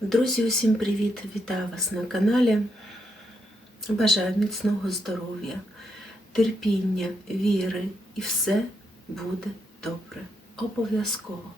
Друзі, усім привіт! Вітаю вас на каналі. Бажаю міцного здоров'я, терпіння, віри і все буде добре. Обов'язково.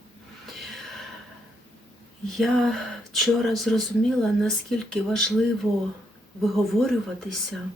Я вчора зрозуміла, наскільки важливо виговорюватися,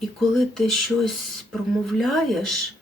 і коли ти щось промовляєш,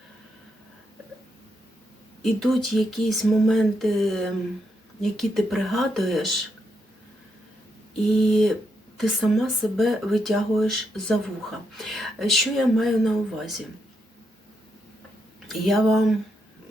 ідуть якісь моменти, які ти пригадуєш, і ти сама себе витягуєш за вуха. Що я маю на увазі? Я вам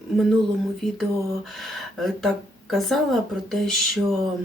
в минулому відео е, так казала про те, що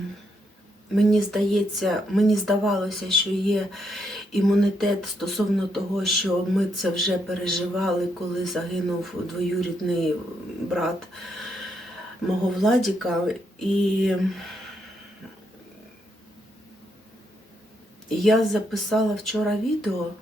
мені здається, мені здавалося, що є імунітет стосовно того, що ми це вже переживали, коли загинув двоюрідний брат мого Владіка. І я записала вчора відео.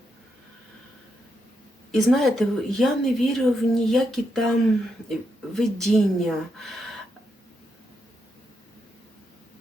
І знаєте, я не вірю в ніякі там видіння,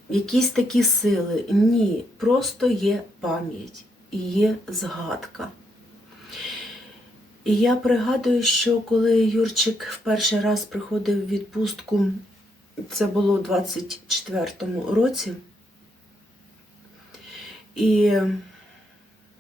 якісь такі сили. Ні, просто є пам'ять і є згадка. І я пригадую, що коли Юрчик в перший раз приходив в відпустку, це було у 24-му році, і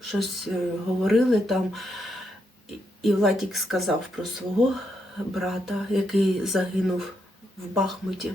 щось е, говорили там, і- Владік сказав про свого брата, який загинув в Бахмуті.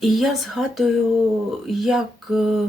І я згадую, як, е,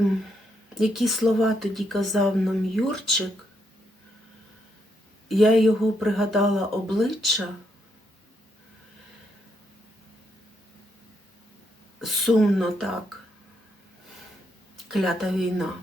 які слова тоді казав нам Юрчик. Я його пригадала обличчя. Сумно так. Клята війна.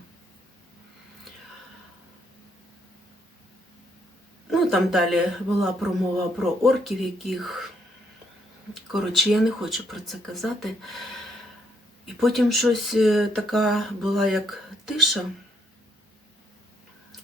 Ну, там далі була промова про орків, яких. Коротше, я не хочу про це казати. І потім щось е, така була як тиша,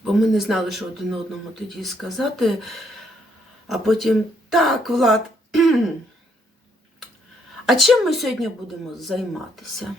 бо ми не знали, що один одному тоді сказати. А потім так, Влад, а чим ми сьогодні будемо займатися?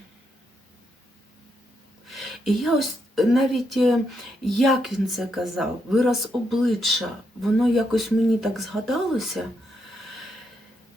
І я ось навіть е, як він це казав, вираз обличчя, воно якось мені так згадалося.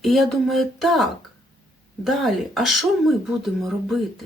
І я думаю, так, далі, а що ми будемо робити?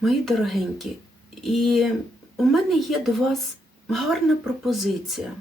Мої дорогенькі, і у мене є до вас гарна пропозиція.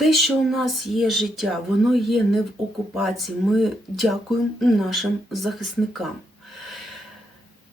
Те, що у нас є життя, воно є не в окупації. Ми дякуємо нашим захисникам.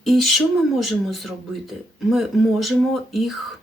І що ми можемо зробити? Ми можемо їх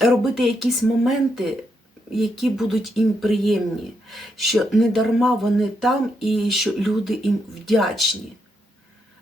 робити якісь моменти, які будуть їм приємні, що не дарма вони там і що люди їм вдячні.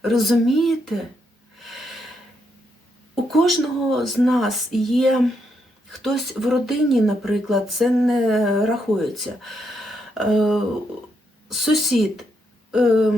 Розумієте? У кожного з нас є хтось в родині, наприклад, це не рахується. Е, Сусід, е,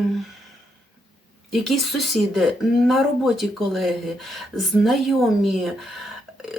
якісь сусіди, на роботі колеги, знайомі,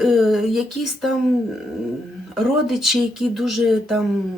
е, якісь там родичі, які дуже там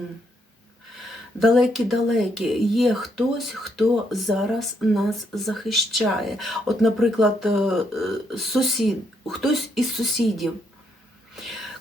далекі-далекі. Є хтось, хто зараз нас захищає. От, наприклад, е, сусід, хтось із сусідів.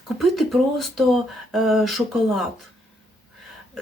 Купити просто е, шоколад.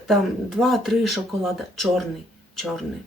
Там два-три шоколада, чорний, чорний.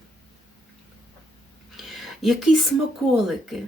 Якісь смаколики,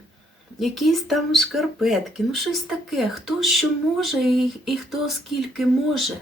якісь там шкарпетки, ну щось таке, хто що може і, і хто скільки може.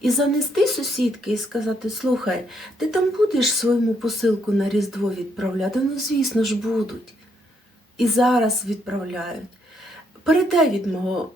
І занести сусідки і сказати: слухай, ти там будеш своєму посилку на Різдво відправляти? Ну, звісно ж, будуть. І зараз відправляють. Передай від мого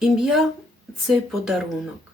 ім'я цей подарунок.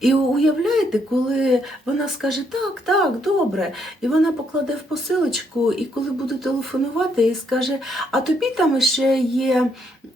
І уявляєте, коли вона скаже так, так, добре, і вона покладе в посилочку, і коли буде телефонувати, і скаже, а тобі там ще є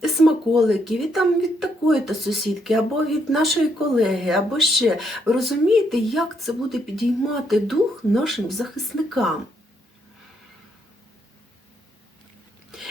смаколики, від там від такої-то сусідки, або від нашої колеги, або ще. Розумієте, як це буде підіймати дух нашим захисникам?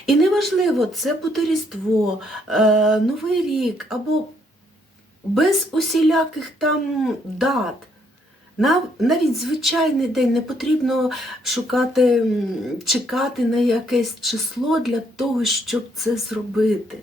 І неважливо, це буде Різдво, е, Новий рік або без усіляких там дат. Нав- Навіть звичайний день не потрібно шукати, чекати на якесь число для того, щоб це зробити.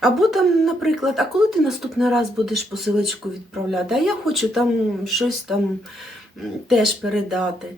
Або там, наприклад, а коли ти наступний раз будеш посилочку відправляти? А я хочу там щось там теж передати.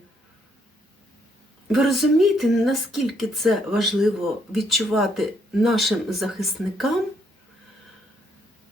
Ви розумієте, наскільки це важливо відчувати нашим захисникам,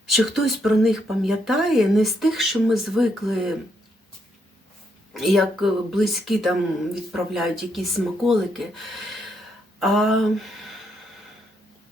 що хтось про них пам'ятає, не з тих, що ми звикли, як близькі там відправляють якісь смаколики, а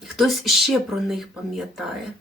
хтось ще про них пам'ятає.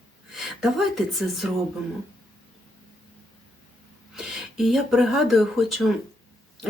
Давайте це зробимо. І я пригадую, хочу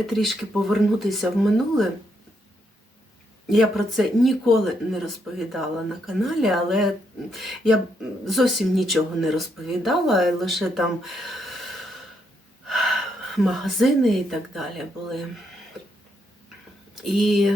трішки повернутися в минуле. Я про це ніколи не розповідала на каналі, але я зовсім нічого не розповідала, лише там магазини і так далі були. І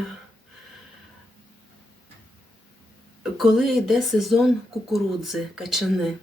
коли йде сезон кукурудзи, качани,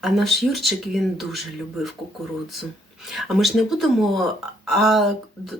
а наш Юрчик він дуже любив кукурудзу. А ми ж не будемо. А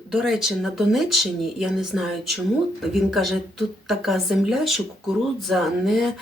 до речі, на Донеччині я не знаю чому. Він каже, тут така земля, що кукурудза не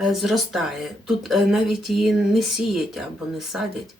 е, зростає. Тут е, навіть її не сіять або не садять.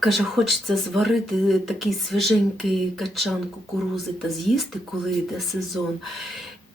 Каже, хочеться зварити такий свіженький качан кукурузи та з'їсти, коли йде сезон.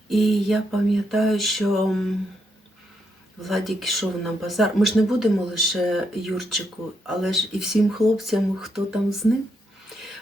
І я пам'ятаю, що Владік йшов на базар. Ми ж не будемо лише Юрчику, але ж і всім хлопцям, хто там з ним,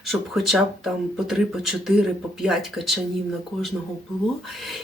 щоб хоча б там по три, по чотири, по п'ять качанів на кожного було.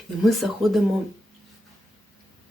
І ми заходимо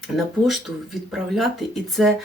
на пошту відправляти, і це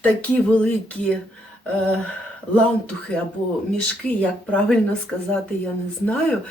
такі великі е, лантухи або мішки, як правильно сказати, я не знаю.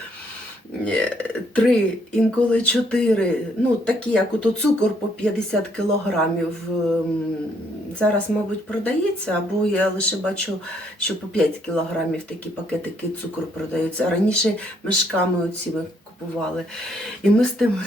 Е, Три, інколи чотири, ну такі, як ото цукор по 50 кілограмів. ем, Зараз, мабуть, продається, або я лише бачу, що по 5 кілограмів такі пакетики цукру продаються. Раніше мешками оціми купували. І ми з тими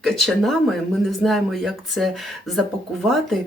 качанами, ми не знаємо, як це запакувати.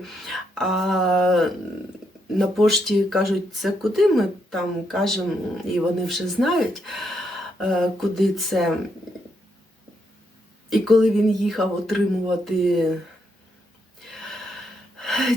А на пошті кажуть, це куди ми там кажемо, і вони вже знають, куди це. І коли він їхав отримувати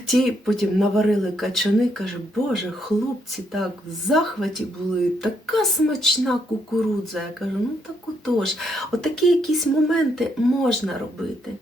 ті, потім наварили качани, каже, Боже, хлопці так в захваті були, така смачна кукурудза. Я кажу, ну так отож, отакі якісь моменти можна робити.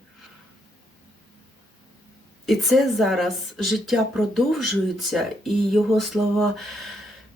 І це зараз життя продовжується, і його слова.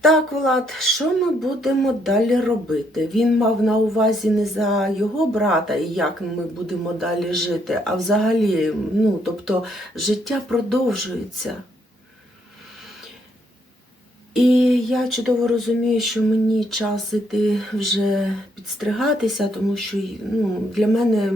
Так, Влад, що ми будемо далі робити? Він мав на увазі не за його брата і як ми будемо далі жити, а взагалі, ну, тобто, життя продовжується. І я чудово розумію, що мені час іти вже підстригатися, тому що ну, для мене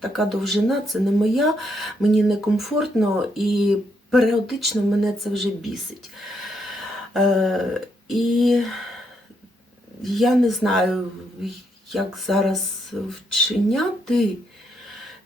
така довжина це не моя, мені некомфортно і періодично мене це вже бісить. Е, і я не знаю, як зараз вчиняти,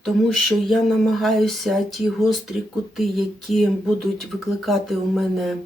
тому що я намагаюся ті гострі кути, які будуть викликати у мене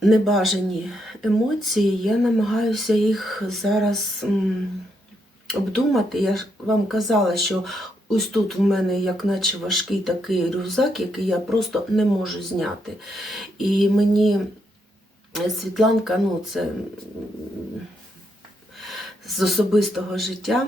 небажані емоції, я намагаюся їх зараз обдумати. Я ж вам казала, що ось тут в мене як наче важкий такий рюкзак, який я просто не можу зняти. І мені Світланка, ну це з особистого життя.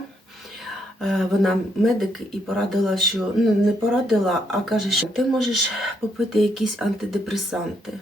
Е, Вона медик і порадила, що ну не порадила, а каже, що ти можеш попити якісь антидепресанти.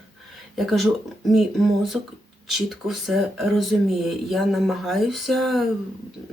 Я кажу, мій мозок чітко все розуміє. Я намагаюся,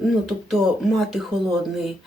ну тобто, мати холодний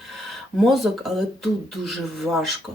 мозок, але тут дуже важко.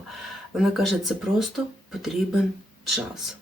Вона каже, це просто потрібен час.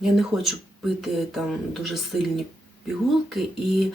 Я не хочу пити там дуже сильні пігулки і.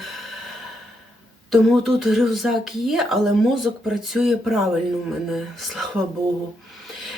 Тому тут рюкзак є, але мозок працює правильно в мене, слава Богу.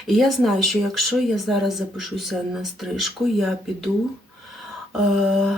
І я знаю, що якщо я зараз запишуся на стрижку, я піду. Е,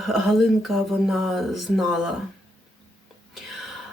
Галинка вона знала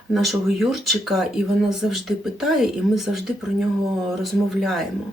нашого Юрчика, і вона завжди питає, і ми завжди про нього розмовляємо.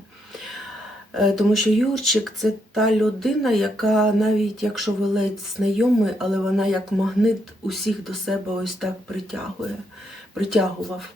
Е, Тому що Юрчик це та людина, яка навіть якщо ви ледь знайомі, але вона як магнит усіх до себе ось так притягує, притягував.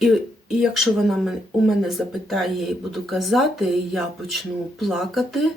І, і якщо вона у мене запитає, їй буду казати, і я почну плакати,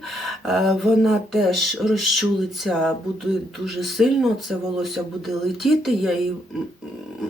е, вона теж розчулиться буде дуже сильно, це волосся буде летіти, я її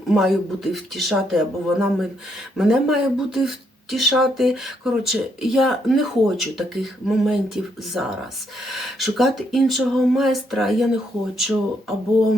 маю бути втішати, або вона мене має бути втішати. Коротше, я не хочу таких моментів зараз. Шукати іншого майстра я не хочу, або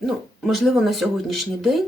ну, можливо, на сьогоднішній день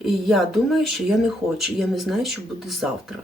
і я думаю, що я не хочу. Я не знаю, що буде завтра.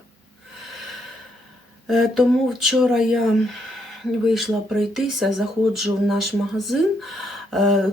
Е, Тому вчора я вийшла пройтися, заходжу в наш магазин. Е,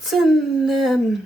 Це не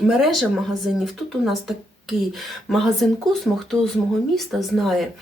мережа магазинів. Тут у нас такий магазин Космо, хто з мого міста знає.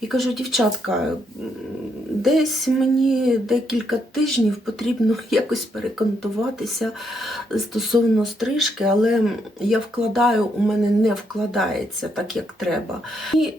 І кажу, дівчатка, десь мені декілька тижнів потрібно якось переконтуватися стосовно стрижки, але я вкладаю, у мене не вкладається так, як треба. І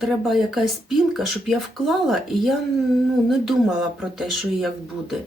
треба якась пінка, щоб я вклала, і я ну, не думала про те, що і як буде.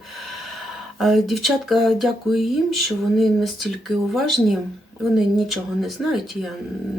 Е, Дівчатка, дякую їм, що вони настільки уважні. Вони нічого не знають, я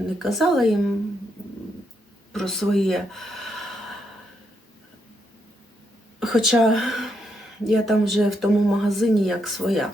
не казала їм про своє. Хоча я там вже в тому магазині як своя.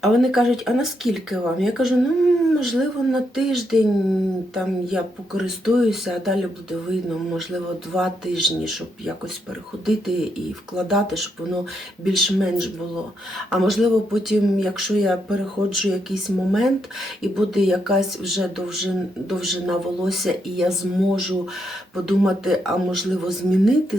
А вони кажуть, а наскільки вам? Я кажу, ну, можливо, на тиждень там я покористуюся, а далі буде видно, можливо, два тижні, щоб якось переходити і вкладати, щоб воно більш-менш було. А можливо, потім, якщо я переходжу якийсь момент і буде якась вже довжин, довжина волосся, і я зможу подумати, а можливо, змінити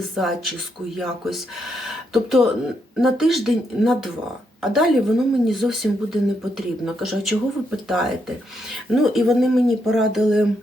зачіску якось. Тобто на тиждень, на два. А далі воно мені зовсім буде не потрібно. Кажу, а чого ви питаєте? Ну і вони мені порадили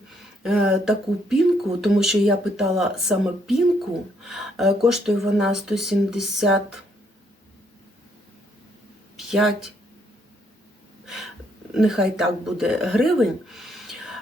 е, таку пінку, тому що я питала саме пінку. Е, коштує вона 175, нехай так буде, гривень.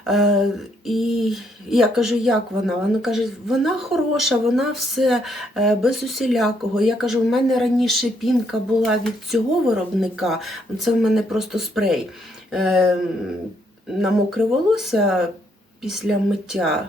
Е, і я кажу, як вона? Вона каже, вона хороша, вона все е, без усілякого. Я кажу, в мене раніше пінка була від цього виробника, це в мене просто спрей. Е, На мокре волосся після миття.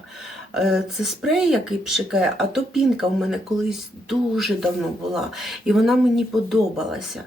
Це спрей, який пшикає, а то пінка в мене колись дуже давно була, і вона мені подобалася.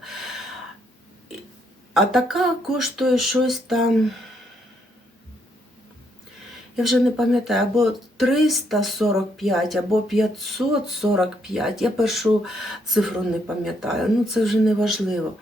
А така коштує щось там. Я вже не пам'ятаю, або 345, або 545. Я першу цифру не пам'ятаю. Ну, це вже не важливо.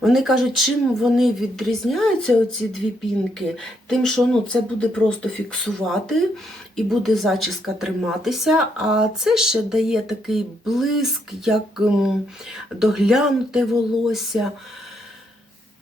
Вони кажуть, чим вони відрізняються, оці дві пінки, тим, що ну, це буде просто фіксувати і буде зачіска триматися, а це ще дає такий блиск, як ем, доглянуте волосся.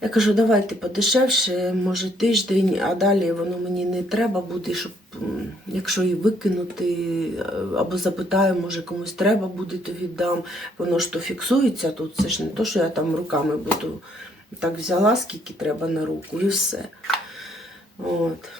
Я кажу, давайте подешевше, може тиждень, а далі воно мені не треба буде, щоб якщо її викинути, е, або запитаю, може комусь треба буде, то віддам. Воно ж то фіксується тут. Це ж не то, що я там руками буду так взяла, скільки треба на руку, і все. От.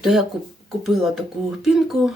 То я купила таку пінку.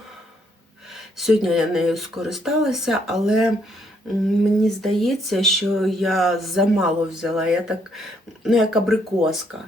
Сьогодні я нею скористалася, але мені здається, що я замало взяла. Я так, ну, як абрикоска.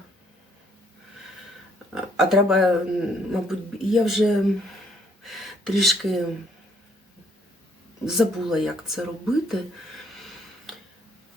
А- треба, мабуть, я вже трішки забула, як це робити.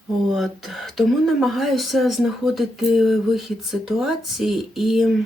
От. Тому намагаюся знаходити вихід ситуації. І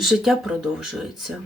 життя продовжується.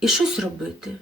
І щось робити.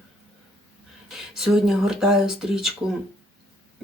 Сьогодні гортаю стрічку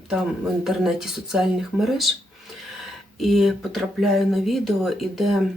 там в інтернеті соціальних мереж і потрапляю на відео, і де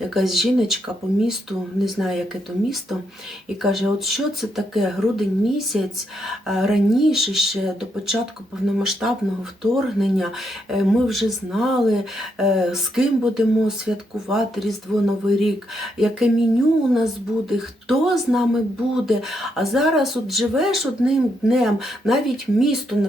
якась жіночка по місту, не знаю, яке то місто, і каже: от що це таке грудень місяць, раніше ще до початку повномасштабного вторгнення е, ми вже знали, е, з ким будемо святкувати Різдво Новий рік, яке меню у нас буде, хто з нами буде. А зараз от живеш одним днем, навіть місто не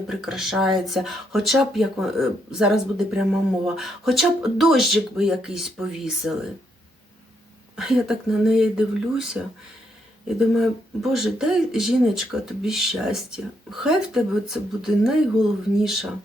прикрашається, хоча б як е, зараз буде пряма мова, хоча б дощик би якийсь повісили. А я так на неї дивлюся і думаю, Боже, дай жіночка тобі щастя. Хай в тебе це буде найголовніша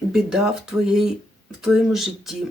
біда в, твоїй, в твоєму житті.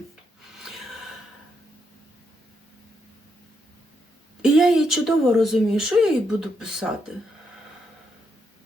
І я її чудово розумію, що я їй буду писати.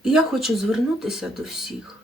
І я хочу звернутися до всіх.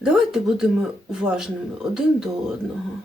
Давайте будемо уважними один до одного.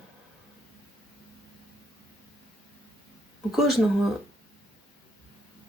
У кожного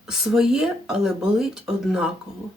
своє, але болить однаково.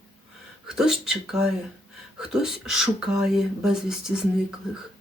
Хтось чекає, хтось шукає безвісті зниклих,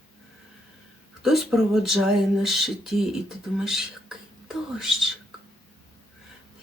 хтось проводжає на щиті, і ти думаєш, який дощик.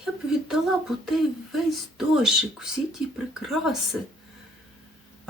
Я б віддала б у той весь дощик, всі ті прикраси.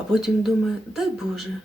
А потім думаю, дай Боже,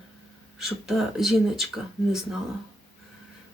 щоб та жіночка не знала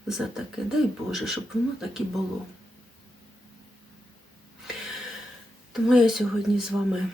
за таке. Дай Боже, щоб воно так і було. Тому я сьогодні з вами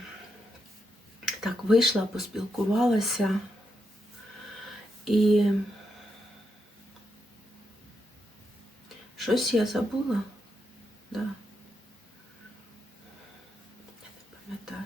так вийшла, поспілкувалася і щось я забула, да. Я не пам'ятаю.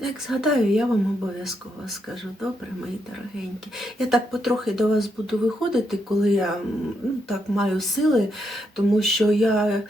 Як згадаю, я вам обов'язково скажу, добре, мої дорогенькі. Я так потрохи до вас буду виходити, коли я ну, так маю сили, тому що я.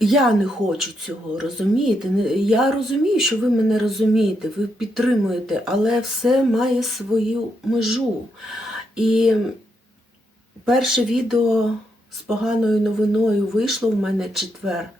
Я не хочу цього, розумієте? Я розумію, що ви мене розумієте, ви підтримуєте, але все має свою межу. І перше відео з поганою новиною вийшло в мене четвер.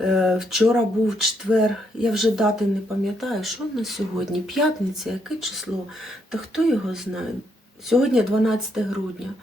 Е, Вчора був четвер, я вже дати не пам'ятаю, що на сьогодні? П'ятниця, яке число? Та хто його знає? Сьогодні 12 грудня.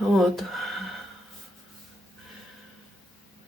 От.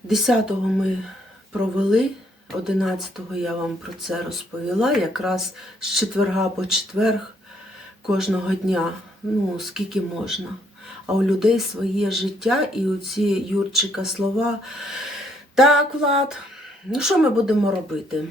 10-го ми провели, 11-го я вам про це розповіла, якраз з четверга по четверг кожного дня, ну, скільки можна. А у людей своє життя і у ці Юрчика слова. Так, Влад, ну що ми будемо робити?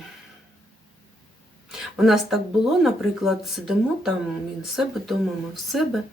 У нас так було, наприклад, сидимо там, він себе вдома, ми в себе.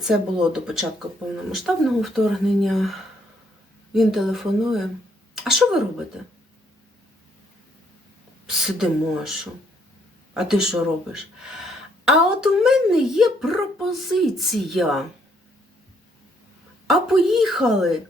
Це було до початку повномасштабного вторгнення. Він телефонує. А що ви робите? Сидимо, а що? А ти що робиш? А от у мене є пропозиція. А поїхали?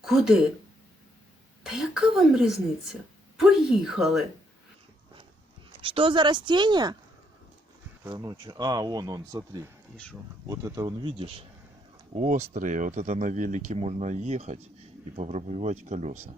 Куди? Та яка вам різниця? Поїхали. Что за растение? Короче, а, вон он, смотри. И что? Вот это он, видишь, острые. Вот это на велике можно ехать и попробовать колеса.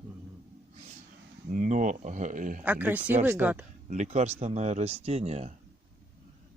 Но э, А красивый лекарство- гад. лекарственное растение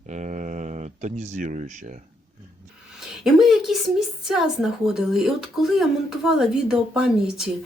э, тонизирующее. І ми якісь місця знаходили. І от коли я монтувала відео пам'яті,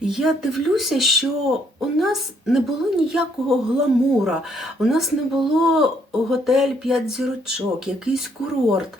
я дивлюся, що у нас не було ніякого гламура, у нас не було готель 5 зірочок, якийсь курорт,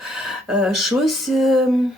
е, щось. е,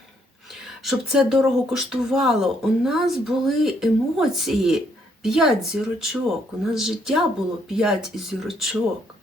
Щоб це дорого коштувало, у нас були емоції 5 зірочок, у нас життя було 5 зірочок.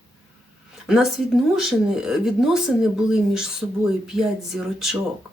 У нас відносини, відносини були між собою п'ять зірочок.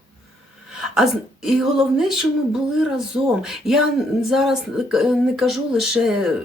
А і головне, що ми були разом. Я зараз не кажу лише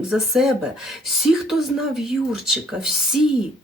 за себе. Всі, хто знав Юрчика, всі.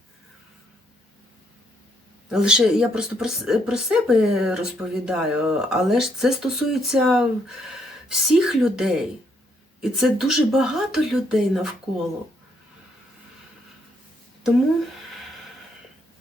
Лише я просто про, про себе розповідаю, але ж це стосується всіх людей. І це дуже багато людей навколо. Тому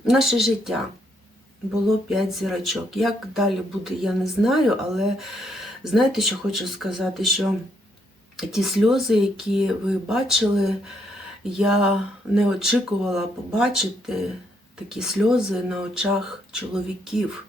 наше життя було п'ять зірочок. Як далі буде, я не знаю, але знаєте, що хочу сказати, що ті сльози, які ви бачили, я не очікувала побачити такі сльози на очах чоловіків.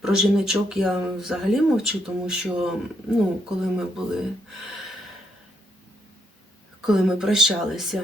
Про жіночок я взагалі мовчу, тому що ну, коли ми були, коли ми прощалися,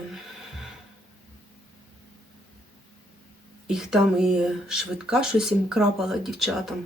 їх там і швидка щось їм крапала дівчатам.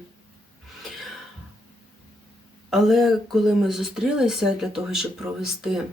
Але коли ми зустрілися для того, щоб провести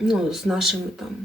ну, з нашими там.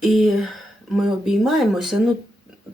І ми обіймаємося. Ну,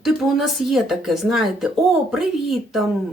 типу, у нас є таке, знаєте, о, привіт, там,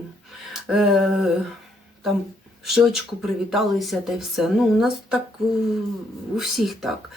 е, там щочку привіталися та й все. Ну, у нас так у, всіх так.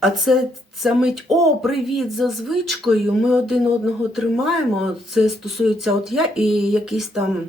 А це ця мить, о, привіт, за звичкою. Ми один одного тримаємо. Це стосується от я і якийсь там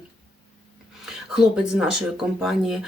хлопець з нашої компанії.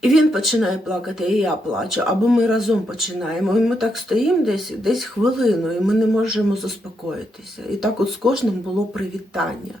І він починає плакати, і я плачу, або ми разом починаємо. І ми так стоїмо десь, десь хвилину, і ми не можемо заспокоїтися. І так от з кожним було привітання.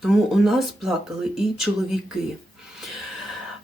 Тому у нас плакали і чоловіки.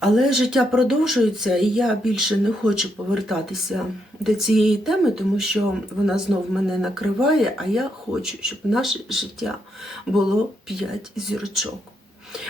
Але життя продовжується, і я більше не хочу повертатися до цієї теми, тому що вона знов мене накриває, а я хочу, щоб наше життя було п'ять зірочок.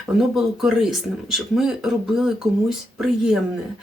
Воно було корисним, щоб ми робили комусь приємне,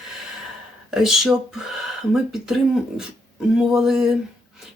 щоб ми підтримували,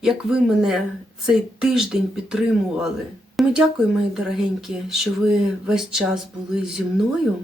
як ви мене цей тиждень підтримували. Ми дякую, мої дорогенькі, що ви весь час були зі мною.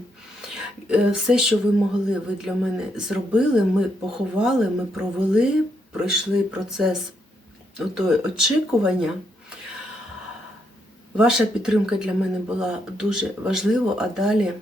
Е, Все, що ви могли, ви для мене зробили. Ми поховали, ми провели, пройшли процес очікування. Ваша підтримка для мене була дуже важлива, а далі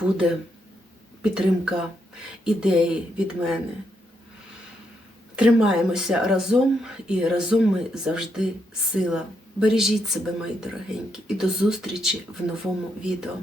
буде підтримка ідеї від мене. Тримаємося разом і разом ми завжди сила. Бережіть себе, мої дорогенькі, і до зустрічі в новому відео.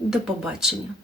До побачення!